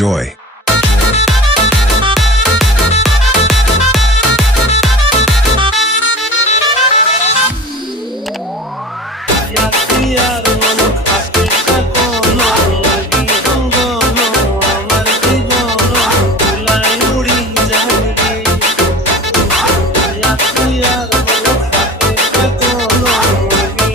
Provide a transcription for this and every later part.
Joy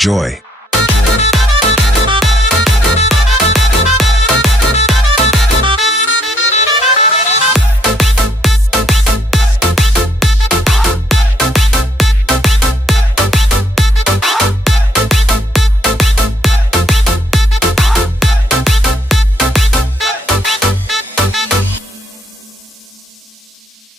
joy.